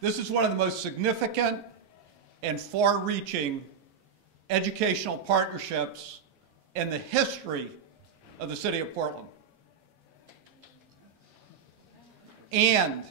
This is one of the most significant and far-reaching educational partnerships in the history of the city of Portland. And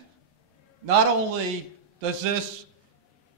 not only does this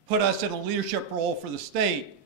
put us in a leadership role for the state,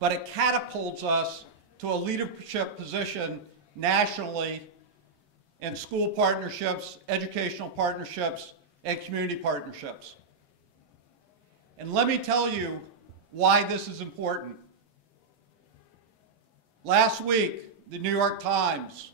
but it catapults us to a leadership position nationally in school partnerships, educational partnerships, and community partnerships. And let me tell you why this is important. Last week, the New York Times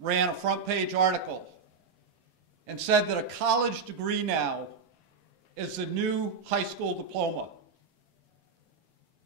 ran a front page article and said that a college degree now is the new high school diploma.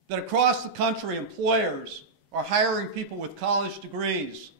That across the country, employers are hiring people with college degrees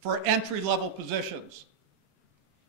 for entry level positions.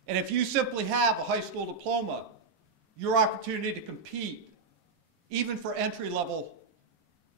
And if you simply have a high school diploma, your opportunity to compete, even for entry level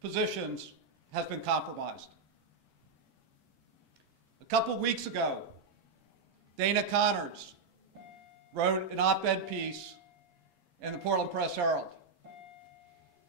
positions, has been compromised. A couple weeks ago, Dana Connors wrote an op ed piece in the Portland Press Herald.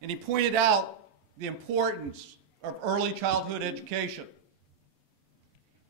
And he pointed out the importance of early childhood education.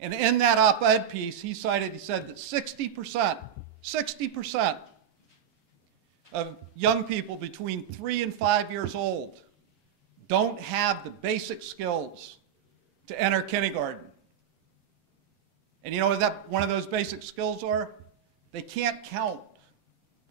And in that op ed piece, he cited, he said that 60%, 60% of young people between three and five years old don't have the basic skills to enter kindergarten. And you know what that one of those basic skills are? They can't count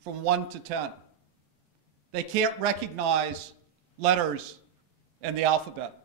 from one to ten. They can't recognize letters and the alphabet.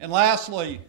And lastly,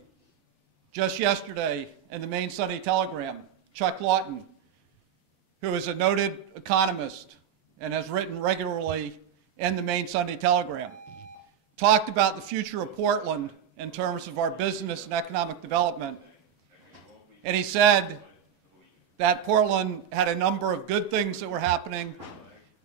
just yesterday in the Maine Sunday Telegram, Chuck Lawton, who is a noted economist and has written regularly in the Maine Sunday Telegram, talked about the future of Portland in terms of our business and economic development. And he said that Portland had a number of good things that were happening,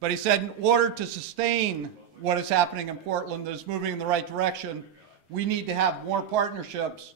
but he said in order to sustain what is happening in Portland that is moving in the right direction, we need to have more partnerships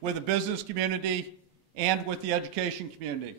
with the business community and with the education community.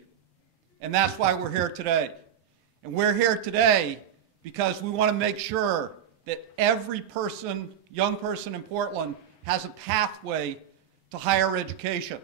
And that's why we're here today. And we're here today because we want to make sure that every person, young person in Portland, has a pathway to higher education.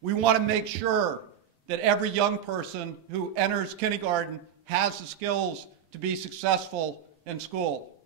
We want to make sure that every young person who enters kindergarten has the skills to be successful in school.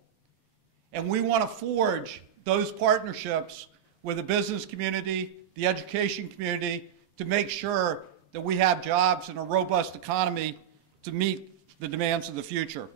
And we want to forge those partnerships with the business community, the education community, to make sure that we have jobs and a robust economy to meet the demands of the future.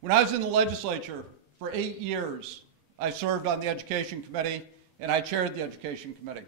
When I was in the legislature for eight years, I served on the Education Committee and I chaired the Education Committee.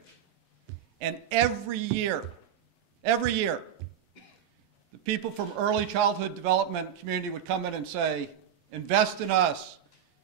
And every year, every year, the people from early childhood development community would come in and say, invest in us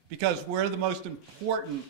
because we're the most important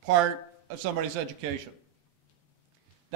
part of somebody's education.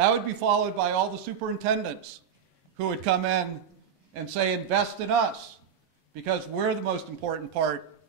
That would be followed by all the superintendents who would come in and say, invest in us because we're the most important part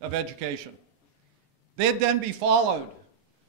of education. They'd then be followed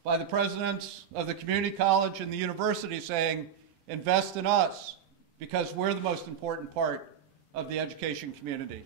by the presidents of the community college and the university saying, invest in us because we're the most important part of the education community.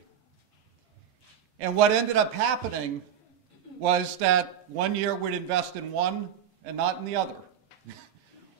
And what ended up happening was that one year we'd invest in one and not in the other.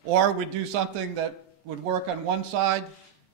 Or we'd do something that would work on one side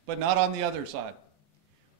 but not on the other side.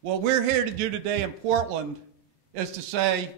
What we're here to do today in Portland is to say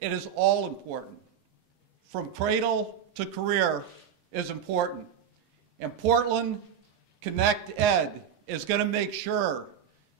it is all important. From cradle to career is important. And Portland Connect Ed is going to make sure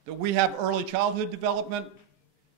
that we have early childhood development,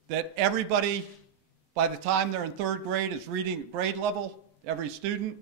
that everybody, by the time they're in third grade, is reading at grade level, every student,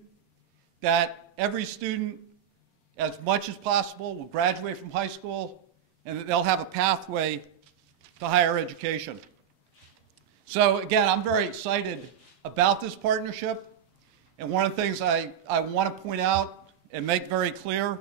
that every student, as much as possible, will graduate from high school, and that they'll have a pathway to higher education. So again, I'm very excited about this partnership. And one of the things I, I want to point out and make very clear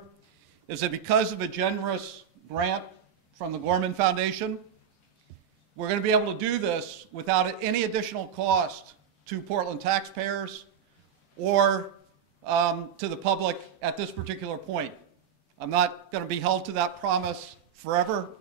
is that because of a generous grant from the Gorman Foundation, we're going to be able to do this without any additional cost to Portland taxpayers or um, to the public at this particular point. I'm not going to be held to that promise forever,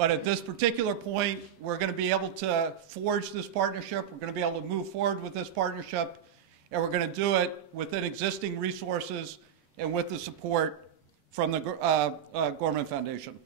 But at this particular point, we're going to be able to forge this partnership. We're going to be able to move forward with this partnership, and we're going to do it within existing resources and with the support from the uh, uh, Gorman Foundation.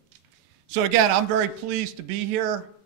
So again, I'm very pleased to be here.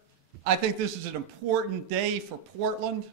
I think this is an important day for Portland,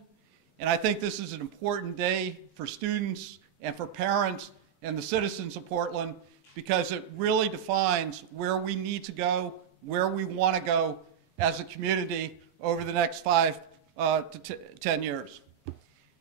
and I think this is an important day for students and for parents and the citizens of Portland because it really defines where we need to go, where we want to go as a community over the next five uh, to ten years.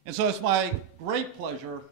And so it's my great pleasure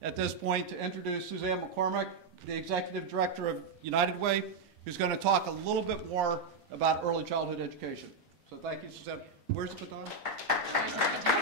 at this point to introduce Suzanne McCormick, the Executive Director of United Way, who's going to talk a little bit more about early childhood education. So thank you, Suzanne. Where's the baton?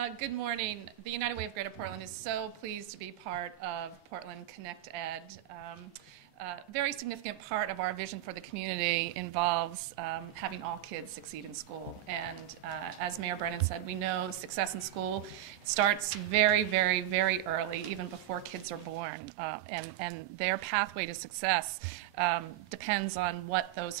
Uh, good morning. The United Way of Greater Portland is so pleased to be part of Portland Connect Ed. Um, a very significant part of our vision for the community involves um, having all kids succeed in school. And uh, as Mayor Brennan said, we know success in school starts very, very, very early, even before kids are born. Uh, and, and their pathway to success um, depends on what those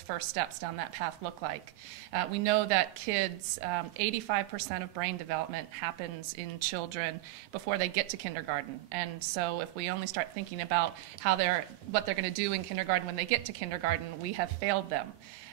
first steps down that path look like. Uh, we know that kids, 85% um, of brain development happens in children before they get to kindergarten. And so if we only start thinking about how they're, what they're going to do in kindergarten when they get to kindergarten, we have failed them.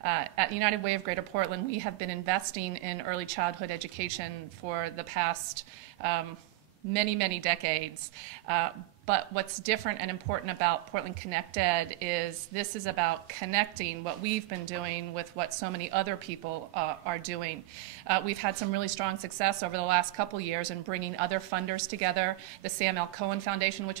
Uh, at United Way of Greater Portland, we have been investing in early childhood education for the past um, many, many decades. Uh, but what's different and important about Portland Connect Ed is this is about connecting what we've been doing with what so many other people uh, are doing. Uh, we've had some really strong success over the last couple years in bringing other funders together, the Sam L. Cohen Foundation, which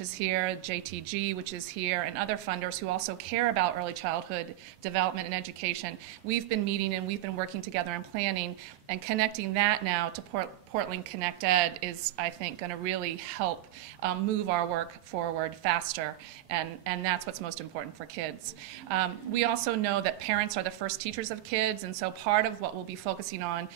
is here, JTG, which is here, and other funders who also care about early childhood development and education. We've been meeting and we've been working together and planning and connecting that now to Port Portland Connect Ed is, I think, going to really help um, move our work forward faster, and, and that's what's most important for kids. Um, we also know that parents are the first teachers of kids, and so part of what we'll be focusing on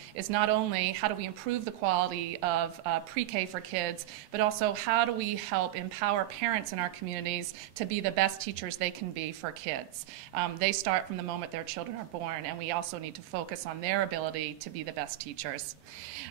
is not only how do we improve the quality of uh, pre-K for kids, but also how do we help empower parents in our communities to be the best teachers they can be for kids. Um, they start from the moment their children are born, and we also need to focus on their ability to be the best teachers.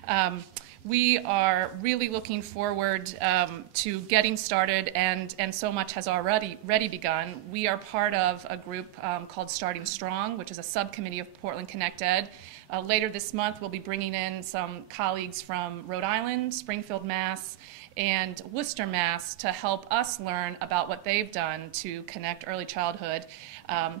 Um, we are really looking forward um, to getting started, and, and so much has already, already begun. We are part of a group um, called Starting Strong, which is a subcommittee of Portland Connect Ed. Uh, later this month, we'll be bringing in some colleagues from Rhode Island, Springfield, Mass., and Worcester, Mass. to help us learn about what they've done to connect early childhood. Um,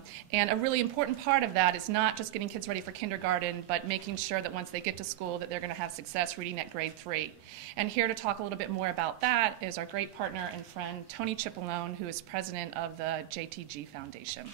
and a really important part of that is not just getting kids ready for kindergarten, but making sure that once they get to school that they're going to have success reading at grade three. And here to talk a little bit more about that is our great partner and friend, Tony Cipollone, who is president of the JTG Foundation.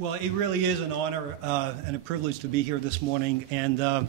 Well, it really is an honor uh, and a privilege to be here this morning. And, uh,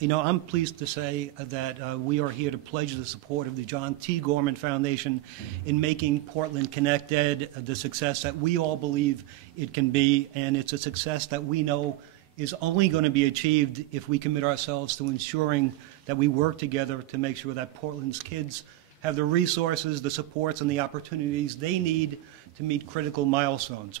you know, I'm pleased to say that uh, we are here to pledge the support of the John T. Gorman Foundation in making Portland Connect Ed the success that we all believe it can be. And it's a success that we know is only going to be achieved if we commit ourselves to ensuring that we work together to make sure that Portland's kids have the resources, the supports, and the opportunities they need to meet critical milestones.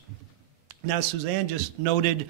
Now, Suzanne just noted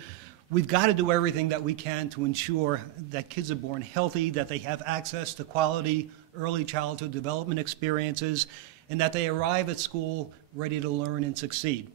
we've got to do everything that we can to ensure that kids are born healthy, that they have access to quality early childhood development experiences, and that they arrive at school ready to learn and succeed.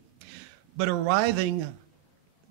But arriving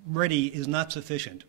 ready is not sufficient.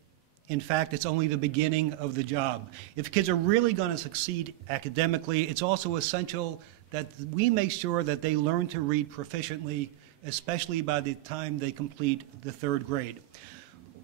In fact, it's only the beginning of the job. If kids are really going to succeed academically, it's also essential that we make sure that they learn to read proficiently especially by the time they complete the third grade.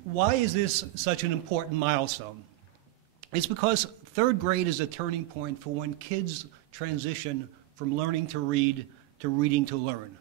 Why is this such an important milestone? It's because third grade is a turning point for when kids transition from learning to read to reading to learn.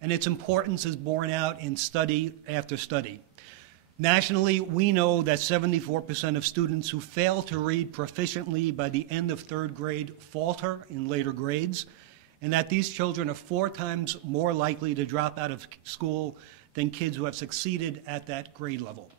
And its importance is borne out in study after study. Nationally, we know that 74% of students who fail to read proficiently by the end of third grade falter in later grades, and that these children are four times more likely to drop out of school than kids who have succeeded at that grade level.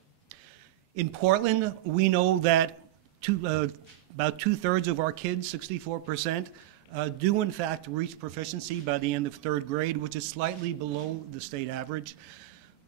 In Portland, we know that two, uh, about two-thirds of our kids, 64%, uh, do in fact reach proficiency by the end of third grade, which is slightly below the state average.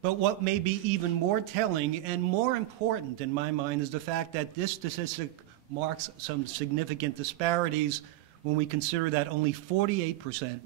But what may be even more telling and more important in my mind is the fact that this statistic marks some significant disparities when we consider that only 48%,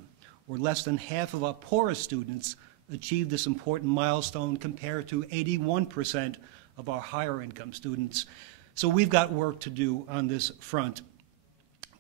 or less than half of our poorest students, achieve this important milestone compared to 81% of our higher income students. So we've got work to do on this front.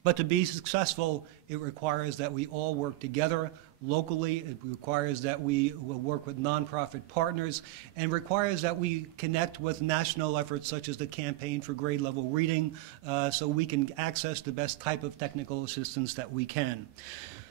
But to be successful, it requires that we all work together locally. It requires that we work with nonprofit partners and requires that we connect with national efforts such as the Campaign for Grade Level Reading uh, so we can access the best type of technical assistance that we can.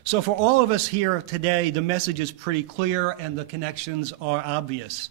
So for all of us here today, the message is pretty clear and the connections are obvious.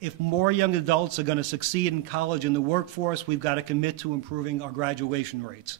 If more young adults are going to succeed in college and the workforce, we've got to commit to improving our graduation rates.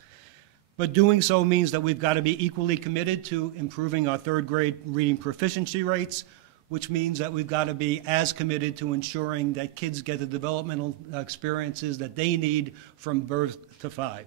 But doing so means that we've got to be equally committed to improving our third grade reading proficiency rates, which means that we've got to be as committed to ensuring that kids get the developmental experiences that they need from birth to five.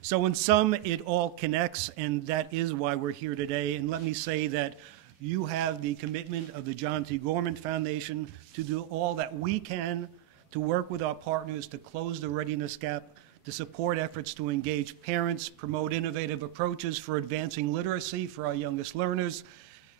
So in sum, it all connects, and that is why we're here today. And let me say that you have the commitment of the John T. Gorman Foundation to do all that we can to work with our partners to close the readiness gap to support efforts to engage parents, promote innovative approaches for advancing literacy for our youngest learners,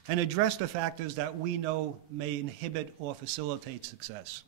and address the factors that we know may inhibit or facilitate success.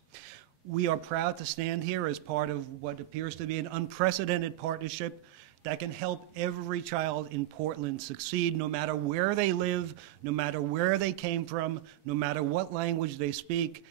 We are proud to stand here as part of what appears to be an unprecedented partnership that can help every child in Portland succeed no matter where they live, no matter where they came from, no matter what language they speak,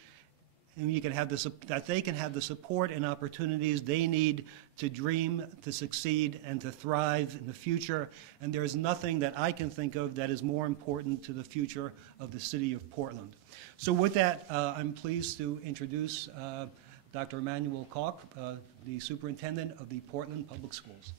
and you can have the, that they can have the support and opportunities they need to dream, to succeed, and to thrive in the future. And there is nothing that I can think of that is more important to the future of the city of Portland. So with that, uh, I'm pleased to introduce uh, Dr. Emmanuel Caulk, uh, the superintendent of the Portland Public Schools.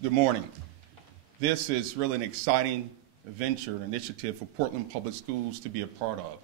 Good morning. This is really an exciting venture, initiative for Portland Public Schools to be a part of.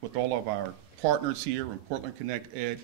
With all of our partners here in Portland Connect Ed,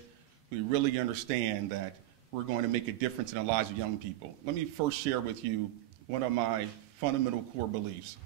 we really understand that we're going to make a difference in the lives of young people. Let me first share with you one of my fundamental core beliefs.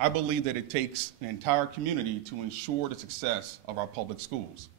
I believe that it takes an entire community to ensure the success of our public schools.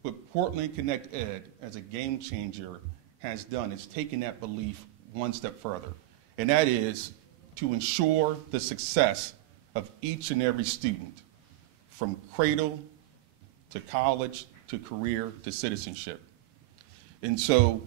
What Portland Connect Ed, as a game changer, has done is taken that belief one step further, and that is to ensure the success of each and every student from cradle to college to career to citizenship. And so,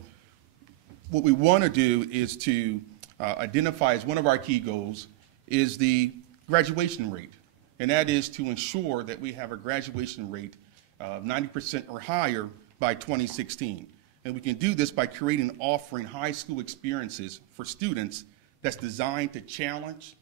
what we want to do is to uh, identify as one of our key goals is the graduation rate, and that is to ensure that we have a graduation rate of 90% or higher by 2016. And we can do this by creating offering high school experiences for students that's designed to challenge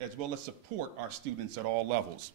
as well as support our students at all levels.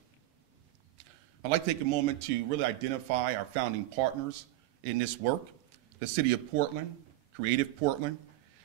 I'd like to take a moment to really identify our founding partners in this work the City of Portland, Creative Portland,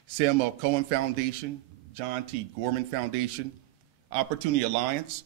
Sam L. Cohen Foundation, John T. Gorman Foundation, Opportunity Alliance,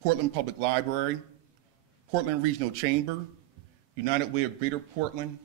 Portland Public Library, Portland Regional Chamber, United Way of Greater Portland,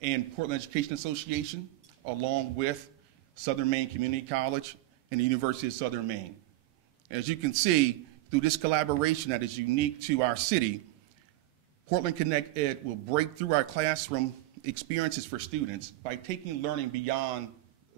and Portland Education Association, along with Southern Maine Community College, and the University of Southern Maine. As you can see, through this collaboration that is unique to our city, Portland Connect Ed will break through our classroom experiences for students by taking learning beyond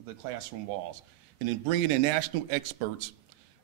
the classroom walls and then bringing in national experts,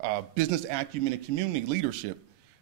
uh, business acumen, and community leadership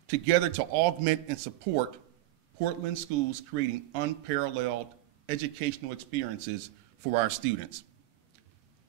together to augment and support Portland schools creating unparalleled educational experiences for our students.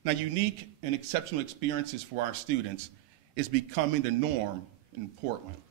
Now, unique and exceptional experiences for our students is becoming the norm in Portland.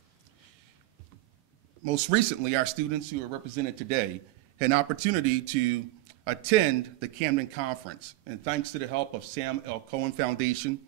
Most recently, our students who are represented today had an opportunity to attend the Camden Conference. And thanks to the help of Sam L. Cohen Foundation,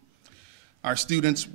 our students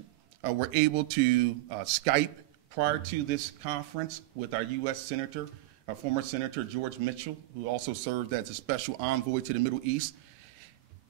uh, were able to uh, Skype prior to this conference with our U.S. Senator, our former Senator George Mitchell, who also served as a special envoy to the Middle East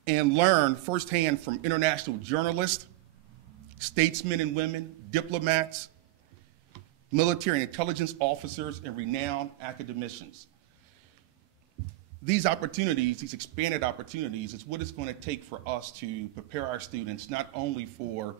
and learn firsthand from international journalists, statesmen and women, diplomats, military and intelligence officers, and renowned academicians. These opportunities, these expanded opportunities, is what it's going to take for us to prepare our students not only for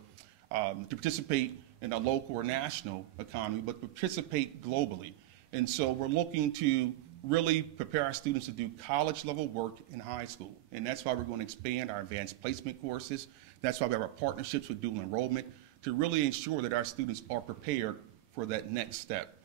um, to participate in a local or national economy, but participate globally. And so we're looking to really prepare our students to do college level work in high school. And that's why we're going to expand our advanced placement courses. That's why we have our partnerships with dual enrollment to really ensure that our students are prepared for that next step.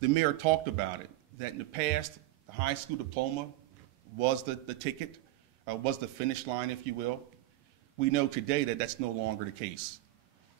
The mayor talked about it, that in the past, the high school diploma was the, the ticket, uh, was the finish line, if you will. We know today that that's no longer the case.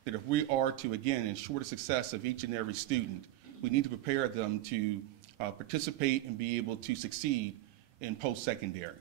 That if we are to, again, ensure the success of each and every student, we need to prepare them to uh, participate and be able to succeed in post-secondary.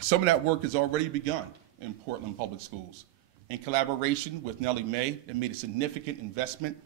Some of that work has already begun in Portland Public Schools. In collaboration with Nellie Mae, they made a significant investment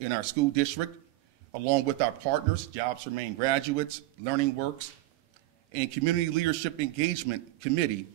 in our school district, along with our partners, Jobs for Maine graduates, Learning Works, and Community Leadership Engagement Committee.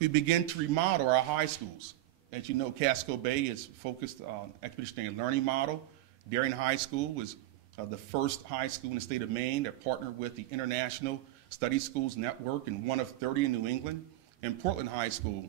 We begin to remodel our high schools. As you know, Casco Bay is focused on expeditionary learning model. Deering High School was uh, the first high school in the state of Maine that partnered with the International Study Schools Network and one of 30 in New England. And Portland High School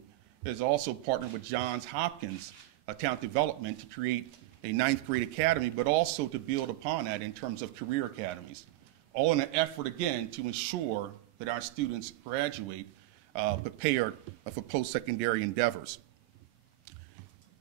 has also partnered with Johns Hopkins uh, Talent Development to create a ninth grade academy, but also to build upon that in terms of career academies. All in an effort, again, to ensure that our students graduate uh, prepared for post-secondary endeavors.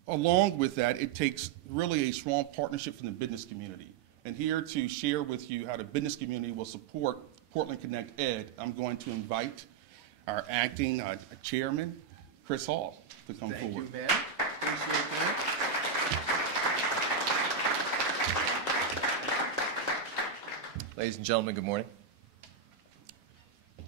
Along with that, it takes really a strong partnership from the business community. And here to share with you how the business community will support Portland Connect Ed, I'm going to invite our acting uh, chairman, Chris Hall, to come Thank forward. you, Matt. Appreciate that. Ladies and gentlemen, good morning.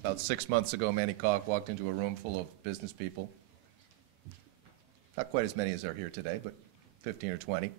About six months ago, Manny Caulk walked into a room full of business people. Not quite as many as are here today, but 15 or 20.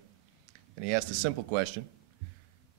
And he asked a simple question.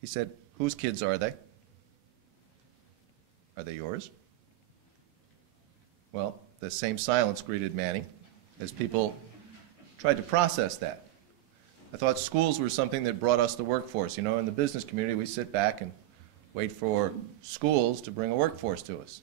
He said, Whose kids are they? Are they yours? Well, the same silence greeted Manny as people tried to process that. I thought schools were something that brought us the workforce. You know, in the business community, we sit back and wait for schools to bring a workforce to us.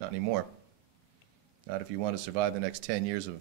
Not anymore. Not if you want to survive the next 10 years of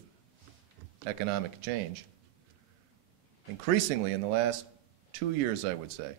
economic change. Increasingly, in the last two years, I would say,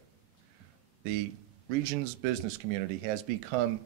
the region's business community has become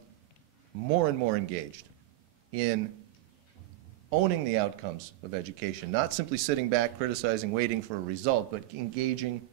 more and more engaged in owning the outcomes of education, not simply sitting back, criticizing, waiting for a result, but engaging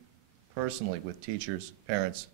personally with teachers, parents,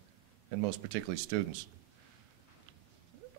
and most particularly students.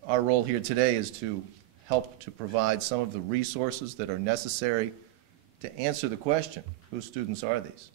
Our role here today is to help to provide some of the resources that are necessary to answer the question, whose students are these?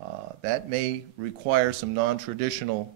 Uh, That may require some non-traditional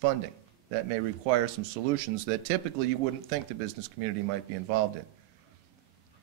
funding. That may require some solutions that typically you wouldn't think the business community might be involved in.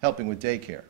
Helping with daycare,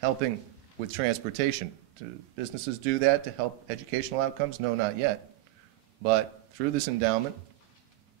helping with transportation. Do businesses do that to help educational outcomes? No, not yet. But through this endowment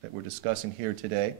that we're discussing here today,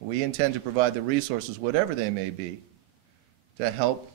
we intend to provide the resources, whatever they may be, to help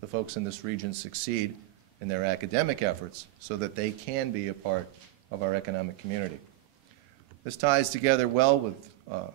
the folks in this region succeed in their academic efforts so that they can be a part of our economic community. This ties together well with uh,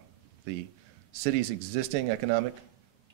the city's existing economic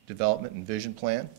development and vision plan.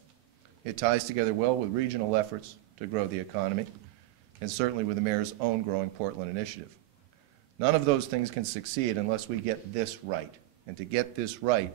It ties together well with regional efforts to grow the economy, and certainly with the mayor's own Growing Portland initiative. None of those things can succeed unless we get this right. And to get this right,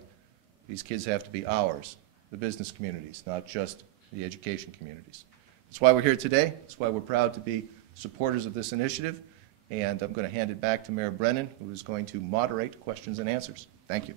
these kids have to be ours, the business communities, not just the education communities. That's why we're here today. That's why we're proud to be supporters of this initiative. And I'm going to hand it back to Mayor Brennan, who is going to moderate questions and answers. Thank you.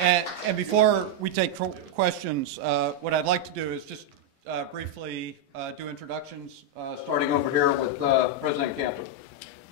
And, and before we take questions, uh, what I'd like to do is just uh, briefly uh, do introductions, uh, starting over here with uh, President Cantor.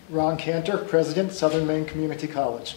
Ron Cantor, President, Southern Maine Community College.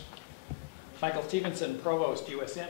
Michael Stevenson, Provost, USM.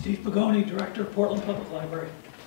Steve Pagoni, Director, of Portland Public Library.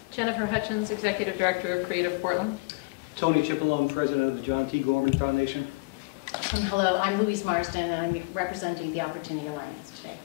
Jennifer Hutchins, Executive Director of Creative Portland. Tony Cipollone, President of the John T. Gorman Foundation. And hello, I'm Louise Marsden, and I'm representing the Opportunity Alliance today.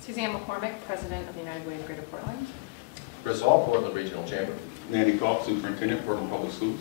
Suzanne McCormick, President of the United Way of Greater Portland. Resolve Portland Regional Chamber. Manny Goff, Superintendent, Portland Public Schools.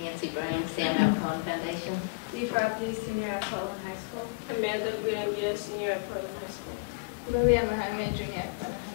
Nancy Brain, Sam L. Cohen Foundation. Lee Rapi, senior at Portland High School. Amanda Grandia, senior at Portland High School. Lilia Mohammed, junior at Portland High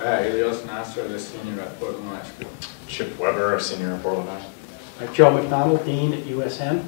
Uh, Elias Nasser, the senior at Portland High School. Chip Weber, senior at Portland High. Uh, Joe McDonald, Dean at USM.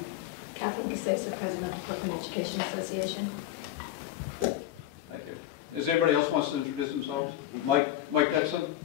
Kathleen Casesa, president of Portland Education Association. Thank you. Does anybody else wants to introduce themselves? Mike, Mike Dixon?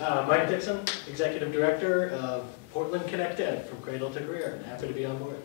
Uh, Mike Dixon, Executive Director of Portland Connect Ed from Cradle to Career. Happy to be on board.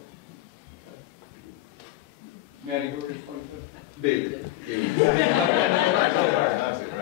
Manny, who are you pointing to? David.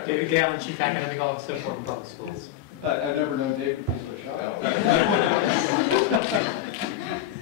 David Galin, Chief Academic Officer, Portland Public Schools. I- I've never known David to be.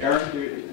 Aaron, do you-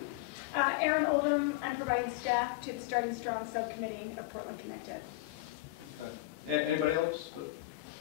Uh, Erin Oldham, I'm providing staff to the Starting Strong Subcommittee of Portland Connect Ed. a- anybody else?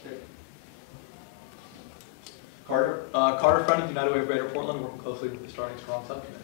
Okay. Carter? Uh, Carter Friend, of United Way of Greater Portland, working closely with the Starting Strong Subcommittee.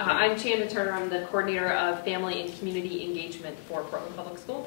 Uh, I'm Chanda Turner. I'm the coordinator of family and community engagement for Portland Public Schools.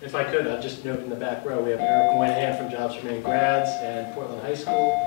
If I could, I'll just note in the back row, we have Eric Moynihan from Jobs for Maine Grads and Portland High School,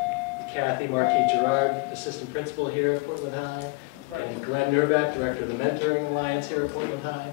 Kathy Marquis Gerard, Assistant Principal here at Portland High, and Glenn Nurback, Director of the Mentoring Alliance here at Portland High.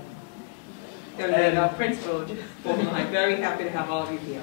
And our principal, I'm very happy to have all of you here.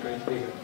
Great to be here.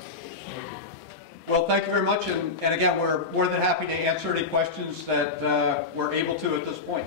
Well, thank you very much, and, and again, we're more than happy to answer any questions that uh, we're able to at this point.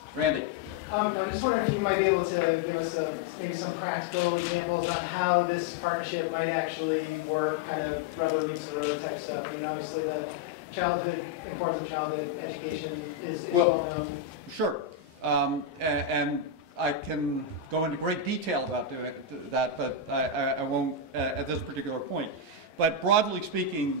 Randy? Um, I just wondering if you might be able to give us a, maybe some practical examples on how this partnership might actually work, kind of rubber meets the road type stuff. I mean, obviously the childhood, importance of childhood education is, is Well- well known. Sure. Um, a- And I can go into great detail about doing that, but I- I I won't uh, at this particular point. But broadly speaking,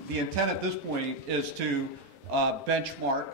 the intent at this point is to uh, benchmark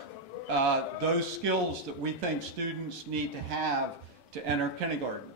uh, those skills that we think students need to have to enter kindergarten.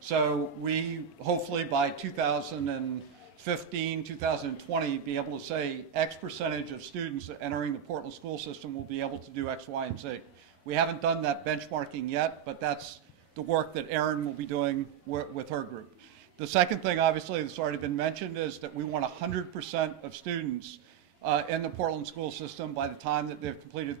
So we hopefully by 2015, 2020, be able to say X percentage of students entering the Portland school system will be able to do X, Y, and Z. We haven't done that benchmarking yet, but that's the work that Erin will be doing with her group. The second thing, obviously, that's already been mentioned, is that we want 100% of students uh, in the Portland school system by the time that they've completed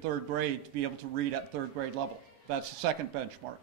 third grade to be able to read at third grade level. That's the second benchmark.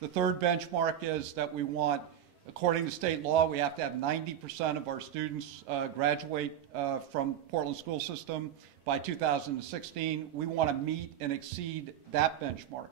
The third benchmark is that we want, according to state law, we have to have 90% of our students uh, graduate uh, from Portland school system by 2016. We want to meet and exceed that benchmark.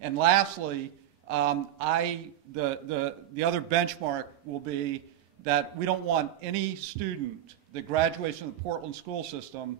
And lastly, um, I, the, the, the other benchmark will be that we don't want any student that graduates from the Portland school system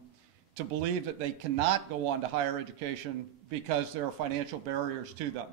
to believe that they cannot go on to higher education because there are financial barriers to them.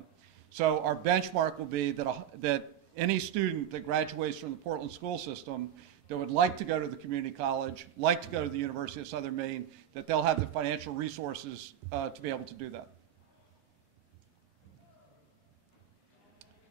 So our benchmark will be that, a, that any student that graduates from the Portland school system that would like to go to the community college, like to go to the University of Southern Maine, that they'll have the financial resources uh, to be able to do that.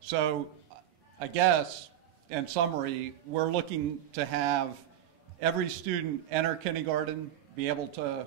So I guess, in summary, we're looking to have every student enter kindergarten, be able to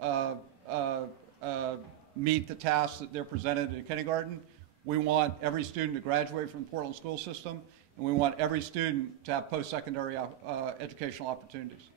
uh, uh, uh, meet the tasks that they're presented in kindergarten. We want every student to graduate from the Portland school system, and we want every student to have post-secondary uh, educational opportunities.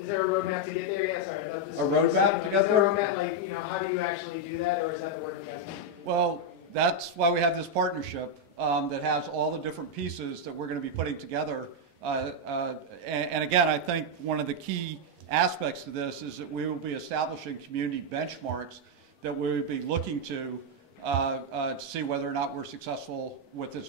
Is there a roadmap to get there? Yes, sorry. I thought A roadmap to get Is there a roadmap, like, you know, how do you actually do that, or is that the work you guys? do? Well, that's why we have this partnership um, that has all the different pieces that we're going to be putting together. Uh, uh, and, and again, I think one of the key aspects to this is that we will be establishing community benchmarks that we will be looking to uh, uh, to see whether or not we're successful with this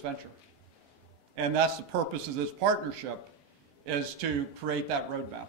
venture. And that's the purpose of this partnership, is to create that roadmap.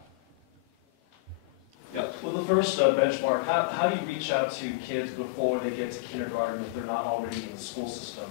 Yes. Well, the first uh, benchmark, how, how do you reach out to kids before they get to kindergarten if they're not already in the school system?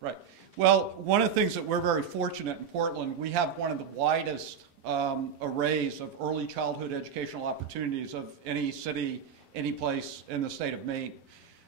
Right. Well, one of the things that we're very fortunate in Portland, we have one of the widest um, arrays of early childhood educational opportunities of any city, any place in the state of Maine.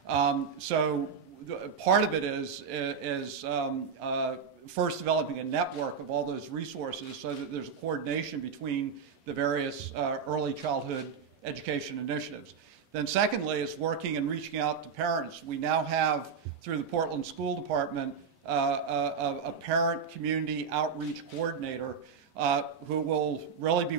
Um, so the, part of it is, is um, uh, first developing a network of all those resources so that there's a coordination between the various uh, early childhood education initiatives. Then secondly, is working and reaching out to parents. We now have, through the Portland School Department, uh, a, a parent community outreach coordinator uh, who will really be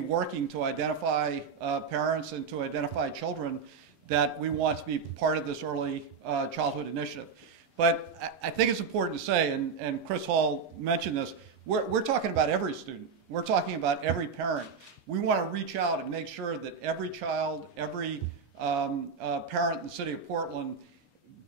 working to identify uh, parents and to identify children that we want to be part of this early uh, childhood initiative. But I, I think it's important to say, and, and Chris Hall mentioned this, we're, we're talking about every student. We're talking about every parent. We want to reach out and make sure that every child, every um, uh, parent in the city of Portland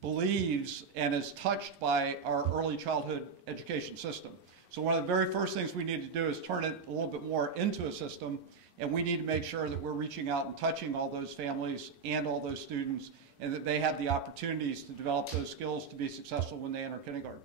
believes and is touched by our early childhood education system. So one of the very first things we need to do is turn it a little bit more into a system, and we need to make sure that we're reaching out and touching all those families and all those students, and that they have the opportunities to develop those skills to be successful when they enter kindergarten.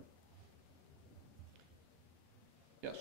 Yes.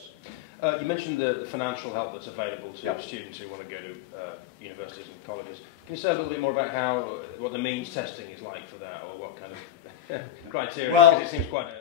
Uh, you mentioned the, the, financial help that's available to yep. students who want to go to uh, universities and colleges. Can you say a little bit more about how, what the means testing is like for that, or what kind of criteria? Well, it seems quite. A, a,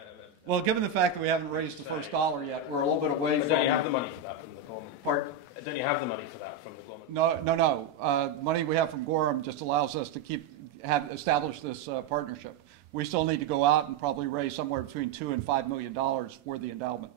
well, given the fact that we haven't raised the first dollar yet, we're a little bit away but from. Don't you have the money for that from the government? Part. Don't you have the money for that from the government? No, no, no. Uh, money we have from Gorman just allows us to keep have establish this uh, partnership. We still need to go out and probably raise somewhere between two and five million dollars for the endowment.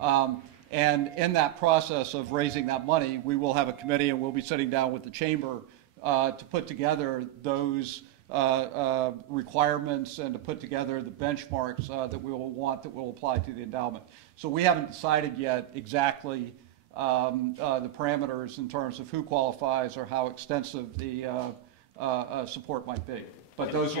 Um, and in that process of raising that money, we will have a committee and we'll be sitting down with the chamber uh, to put together those uh, uh, requirements and to put together the benchmarks uh, that we will want that will apply to the endowment. So we haven't decided yet exactly um, uh, the parameters in terms of who qualifies or how extensive the uh, support might be. But those do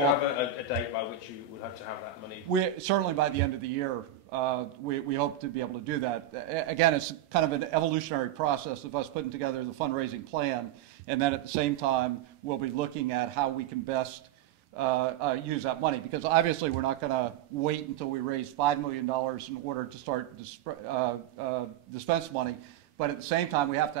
you have a, a, date by which you would have to have that money? We, certainly by the end of the year, uh, we, we hope to be able to do that. Again, it's kind of an evolutionary process of us putting together the fundraising plan, and then at the same time, we'll be looking at how we can best uh, uh, use that money. Because obviously, we're not going to wait until we raise $5 million in order to start uh, uh, dispense money. But at the same time, we have to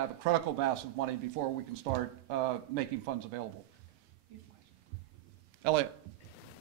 have a critical mass of money before we can start uh, making funds available. Elliot.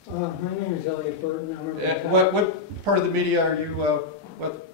Uh, my name is Elliot Burton. I'm a uh, what, what part of the media are you, uh, what?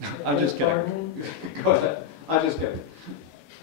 I'm just kidding. Go ahead. I'm just kidding.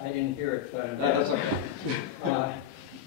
I didn't hear it, so I don't know. That's okay. uh,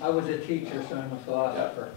I was a teacher, so I'm a philosopher.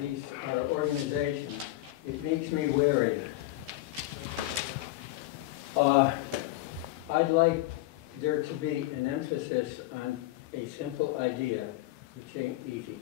These uh, organizations, it makes me wary. Uh, I'd like there to be an emphasis on a simple idea, which ain't easy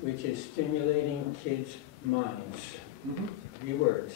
which is stimulating kids' minds. Mm -hmm. Three words,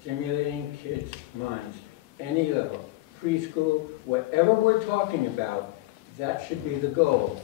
stimulating kids' minds. Any level, preschool, whatever we're talking about, that should be the goal.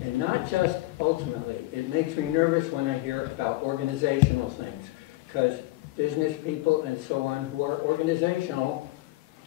And not just ultimately. It makes me nervous when I hear about organizational things, because business people and so on who are organizational,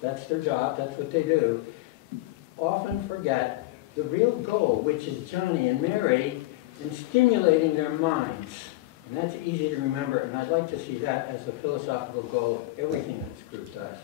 that's their job, that's what they do, often forget the real goal, which is Johnny and Mary and stimulating their minds. And that's easy to remember, and I'd like to see that as the philosophical goal of everything that this group does.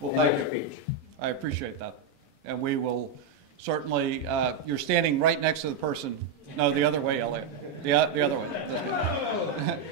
Well, thank you. Speech. I appreciate that. And we will certainly, uh, you're standing right next to the person. No, the other way, Elliot. The, uh, the other way.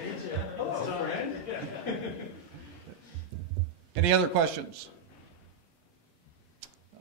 Any other questions?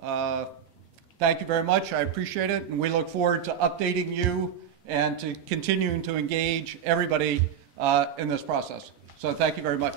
Uh, thank you very much. I appreciate it, and we look forward to updating you and to continuing to engage everybody uh, in this process. So thank you very much.